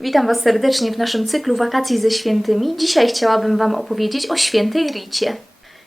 Witam Was serdecznie w naszym cyklu Wakacji ze Świętymi. Dzisiaj chciałabym Wam opowiedzieć o świętej Ricie.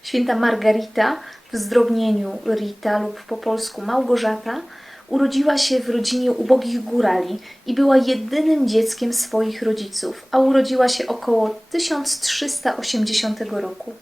Święta Margarita, w zdrobnieniu Rita lub po polsku Małgorzata, urodziła się w rodzinie ubogich górali i była jedynym dzieckiem swoich rodziców, a urodziła się około 1380 roku.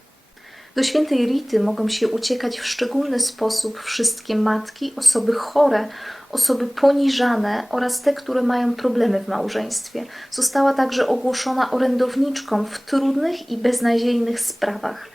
Do świętej Rity mogą się uciekać w szczególny sposób wszystkie matki, osoby chore, osoby poniżane oraz te, które mają problemy w małżeństwie. Została także ogłoszona orędowniczką w trudnych i beznadziejnych sprawach.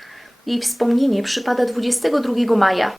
Jej wspomnienie przypada 22 maja.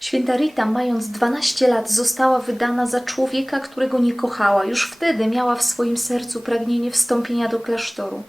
Święta Rita, mając 12 lat, została wydana za człowieka, którego nie kochała. Już wtedy miała w swoim sercu pragnienie wstąpienia do klasztoru.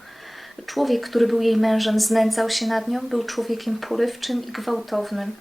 Człowiek, który był jej mężem, znęcał się nad nią, był człowiekiem porywczym i gwałtownym.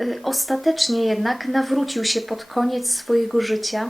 Y, Ostatecznie jednak nawrócił się pod koniec swojego życia.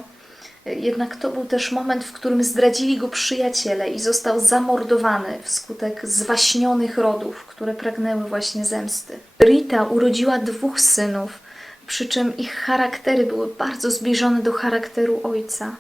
Y, Jednak to był też moment, w którym zdradzili go przyjaciele i został zamordowany wskutek zwaśnionych rodów, które pragnęły właśnie zemsty. Rita urodziła dwóch synów, przy czym ich charaktery były bardzo zbliżone do charakteru ojca.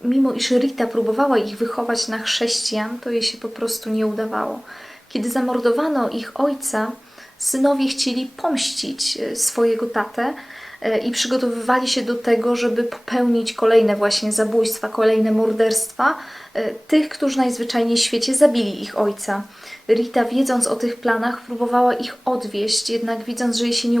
Mimo iż Rita próbowała ich wychować na chrześcijan, to jej się po prostu nie udawało. Kiedy zamordowano ich ojca, synowie chcieli pomścić e, swojego tatę e, i przygotowywali się do tego, żeby popełnić kolejne właśnie zabójstwa, kolejne morderstwa e, tych, którzy najzwyczajniej w świecie zabili ich ojca. Rita, wiedząc o tych planach, próbowała ich odwieść, jednak widząc, że jej się nie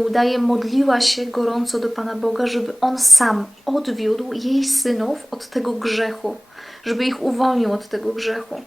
udaje, modliła się gorąco do Pana Boga, żeby On sam odwiódł jej synów od tego grzechu, żeby ich uwolnił od tego grzechu.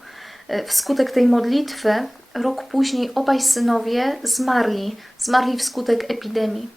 Wskutek tej modlitwy, rok później obaj synowie zmarli, zmarli wskutek epidemii.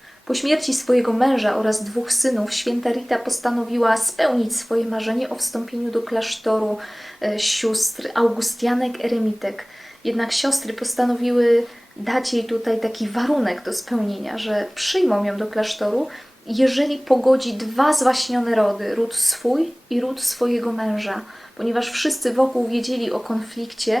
Po śmierci swojego męża oraz dwóch synów, święta Rita postanowiła spełnić swoje marzenie o wstąpieniu do klasztoru e, sióstr Augustianek Eremitek. Jednak siostry postanowiły dać jej tutaj taki warunek do spełnienia, że przyjmą ją do klasztoru, jeżeli pogodzi dwa zwaśnione rody, ród swój i ród swojego męża, ponieważ wszyscy wokół wiedzieli o konflikcie,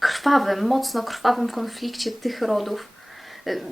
krwawym, mocno krwawym konflikcie tych rodów.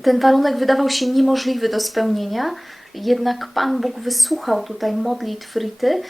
Ten warunek wydawał się niemożliwy do spełnienia, jednak Pan Bóg wysłuchał tutaj modlitw Rity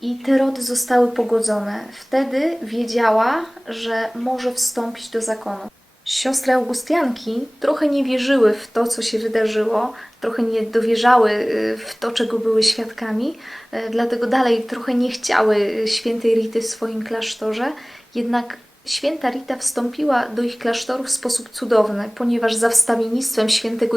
i te rody zostały pogodzone. Wtedy wiedziała, że może wstąpić do zakonu. Siostry Augustianki trochę nie wierzyły w to, co się wydarzyło, trochę nie dowierzały y, w to, czego były świadkami, y, dlatego dalej trochę nie chciały y, świętej Rity w swoim klasztorze. Jednak święta Rita wstąpiła do ich klasztoru w sposób cudowny, ponieważ za wstawiennictwem świętego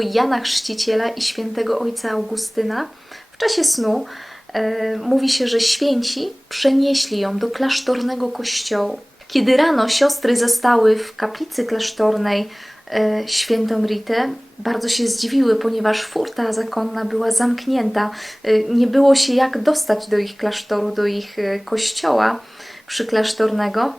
Jana Chrzciciela i świętego ojca Augustyna w czasie snu e, mówi się, że święci przenieśli ją do klasztornego kościołu. Kiedy rano siostry zastały w kaplicy klasztornej e, świętą Ritę, bardzo się zdziwiły, ponieważ furta zakonna była zamknięta. E, nie było się jak dostać do ich klasztoru, do ich e, kościoła przyklasztornego.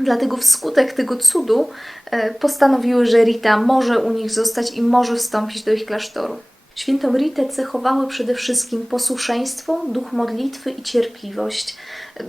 Dlatego wskutek tego cudu e, postanowiły, że Rita może u nich zostać i może wstąpić do ich klasztoru. Świętą Ritę cechowały przede wszystkim posłuszeństwo, duch modlitwy i cierpliwość.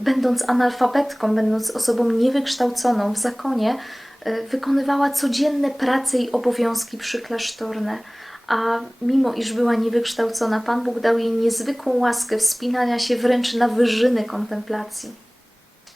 Będąc analfabetką, będąc osobą niewykształconą w zakonie, e, wykonywała codzienne prace i obowiązki przyklasztorne. A mimo iż była niewykształcona, Pan Bóg dał jej niezwykłą łaskę wspinania się wręcz na wyżyny kontemplacji.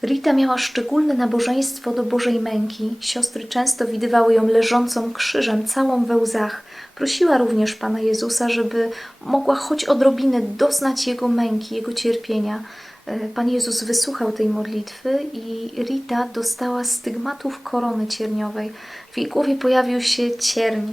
Rita miała szczególne nabożeństwo do Bożej Męki. Siostry często widywały ją leżącą krzyżem, całą we łzach. Prosiła również Pana Jezusa, żeby mogła choć odrobinę doznać Jego męki, Jego cierpienia. E, Pan Jezus wysłuchał tej modlitwy i Rita dostała stygmatów korony cierniowej. W jej głowie pojawił się cierń,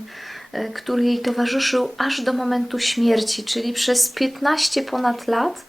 e, który jej towarzyszył aż do momentu śmierci, czyli przez 15 ponad lat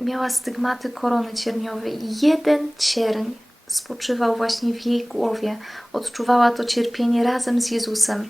miała stygmaty korony cierniowej. Jeden cierń spoczywał właśnie w jej głowie. Odczuwała to cierpienie razem z Jezusem.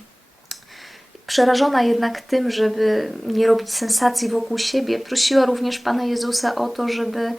Przerażona jednak tym, żeby nie robić sensacji wokół siebie, prosiła również Pana Jezusa o to, żeby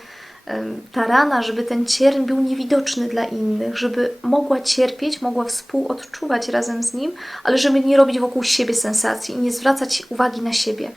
ta rana, żeby ten cierń był niewidoczny dla innych, żeby mogła cierpieć, mogła współodczuwać razem z nim, ale żeby nie robić wokół siebie sensacji i nie zwracać uwagi na siebie.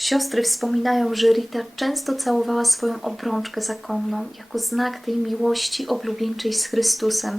Siostry wspominają, że Rita często całowała swoją obrączkę zakonną jako znak tej miłości oblubieńczej z Chrystusem.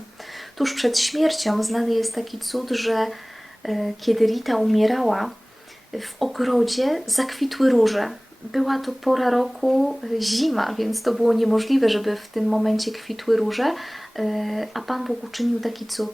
Tuż przed śmiercią znany jest taki cud, że e, kiedy Rita umierała, w ogrodzie zakwitły róże. była to pora roku e, zima, więc to było niemożliwe, żeby w tym momencie kwitły róże, e, a Pan Bóg uczynił taki cud,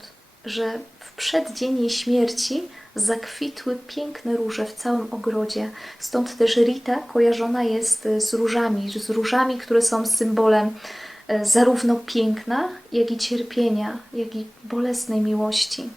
że w przeddzień jej śmierci zakwitły piękne róże w całym ogrodzie. Stąd też Rita kojarzona jest e, z różami, z różami, które są symbolem e, zarówno piękna, jak i cierpienia, jak i bolesnej miłości.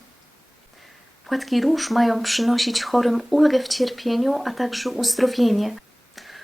Płatki róż mają przynosić chorym ulgę w cierpieniu, a także uzdrowienie.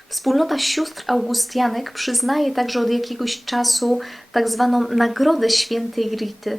Wspólnota sióstr Augustianek przyznaje także od jakiegoś czasu tak zwaną Nagrodę Świętej Rity.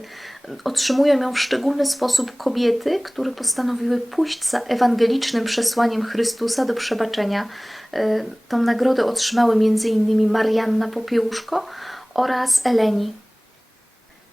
Otrzymują ją w szczególny sposób kobiety, które postanowiły pójść za ewangelicznym przesłaniem Chrystusa do przebaczenia. E, Tą nagrodę otrzymały m.in. Marianna Popiełuszko oraz Eleni.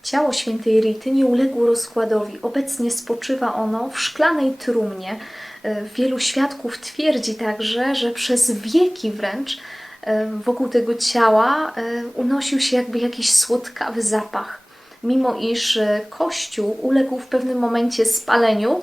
Ciało świętej Rity nie uległo rozkładowi. Obecnie spoczywa ono w szklanej trumnie. E, Wielu świadków twierdzi także, że przez wieki wręcz e, wokół tego ciała e, unosił się jakby jakiś słodkawy zapach. Mimo iż kościół uległ w pewnym momencie spaleniu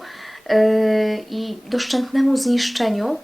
i doszczętnemu zniszczeniu,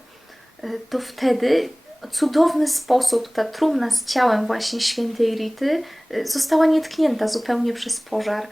to wtedy cudowny sposób ta trumna z ciałem właśnie świętej Rity została nietknięta zupełnie przez pożar.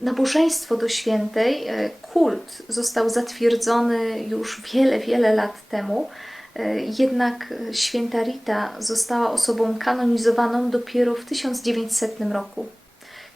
Nabożeństwo do świętej, y, kult został zatwierdzony już wiele, wiele lat temu, y, jednak y, święta Rita została osobą kanonizowaną dopiero w 1900 roku.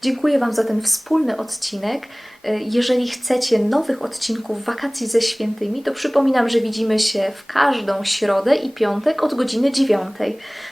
Dziękuję Wam za ten wspólny odcinek. E, Jeżeli chcecie nowych odcinków wakacji ze świętymi, to przypominam, że widzimy się w każdą środę i piątek od godziny 9.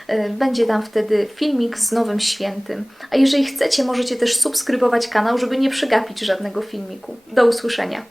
E, Będzie tam wtedy filmik z nowym świętym. A jeżeli chcecie, możecie też subskrybować kanał, żeby nie przegapić żadnego filmiku. Do usłyszenia.